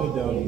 Good doggy. I'm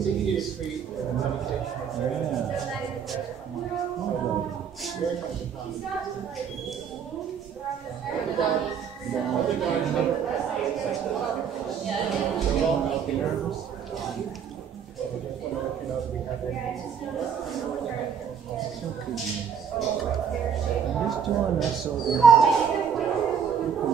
just doing that so you can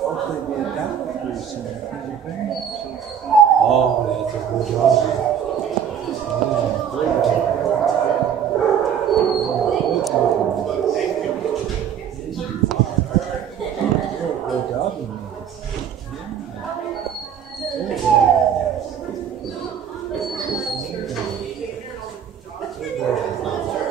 hopefully be adopted. Oh, that's a good job.